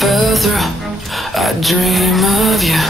fell through. I dream of you.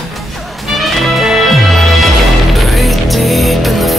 Breathe deep in the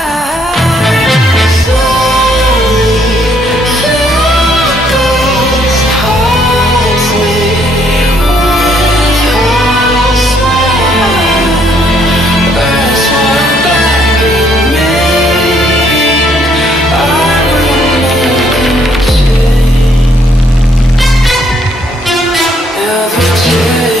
Never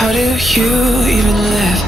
How do you even live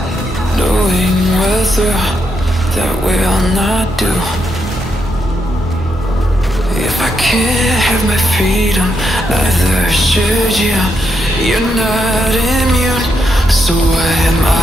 knowing we're through that we'll not do? If I can't have my freedom, neither should you. You're not immune, so why am I?